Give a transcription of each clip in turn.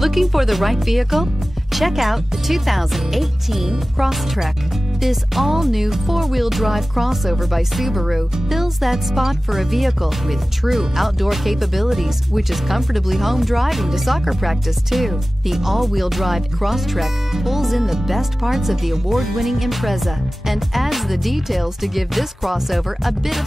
Looking for the right vehicle? Check out the 2018 Crosstrek. This all-new four-wheel drive crossover by Subaru fills that spot for a vehicle with true outdoor capabilities, which is comfortably home driving to soccer practice too. The all-wheel drive Crosstrek pulls in the best parts of the award-winning Impreza and adds the details to give this crossover a bit of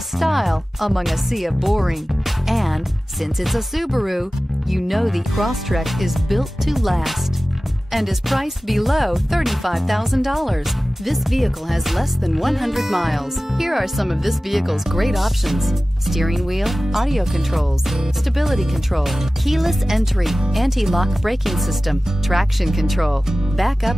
style among a sea of boring. And since it's a Subaru, you know the Crosstrek is built to last and is priced below $35,000. This vehicle has less than 100 miles. Here are some of this vehicle's great options. Steering wheel, audio controls, stability control, keyless entry, anti-lock braking system, traction control, backup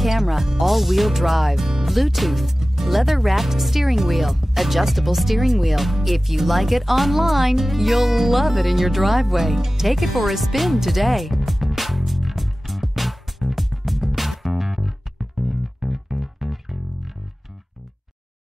camera, all-wheel drive, Bluetooth, leather wrapped steering wheel, adjustable steering wheel. If you like it online, you'll love it in your driveway. Take it for a spin today.